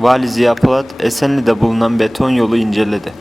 Vali Ziya Polat, Esenli'de bulunan beton yolu inceledi.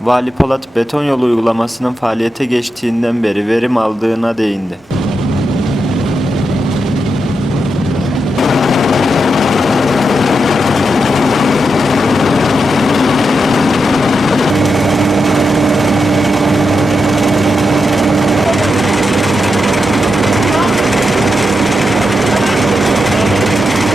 Vali Polat, beton yolu uygulamasının faaliyete geçtiğinden beri verim aldığına değindi.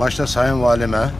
Başta Sayın Valime,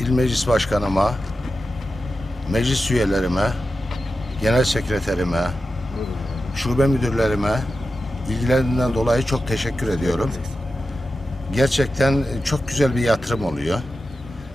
İl Meclis Başkanıma, meclis üyelerime, genel sekreterime, şube müdürlerime ilgilerinden dolayı çok teşekkür ediyorum. Gerçekten çok güzel bir yatırım oluyor.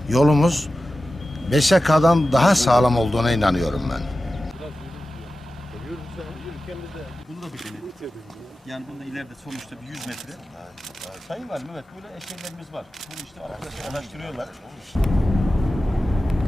Yolumuz BSK'dan daha sağlam olduğuna inanıyorum ben. Bunu da bir denedik. Yani bunda ileride sonuçta bir 100 metre. Sayın Valim evet böyle eşyalarımız var. Bunu işte arkadaşlar araştırıyorlar.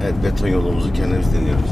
Evet beton yolumuzu kendimiz deniyoruz.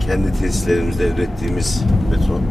Kendi tesislerimizde ürettiğimiz beton.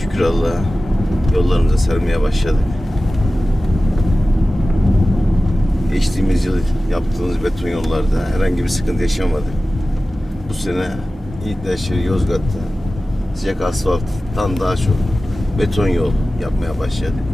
Şükür Allah'a yollarımıza sermeye başladık. Geçtiğimiz yıl yaptığımız beton yollarda herhangi bir sıkıntı yaşamadık. Bu sene İğdeşehir Yozgat'ta sıcak asfalttan daha çok beton yol yapmaya başladık.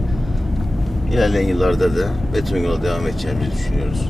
İlerleyen yıllarda da beton yola devam edeceğimizi düşünüyoruz.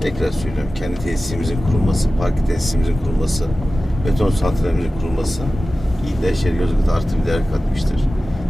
Tekrar söylüyorum kendi tesisimizin kurulması, park tesisimizin kurulması, beton santralimizin kurulması İğdeşehir Yozgat artı bir değer katmıştır.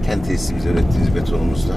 Kendi tesisimizde ürettiğimiz betonumuzla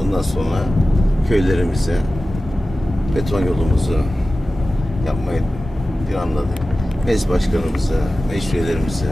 bundan sonra köylerimize beton yolumuzu yapmayı planladık. Meclis başkanımıza, meclis üyelerimize,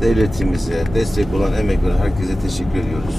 devletimize, destek olan emek herkese teşekkür ediyoruz.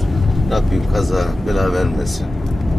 Rabbim kaza bela vermesin.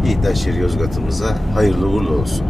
İhtaçları Yozgat'ımıza hayırlı uğurlu olsun.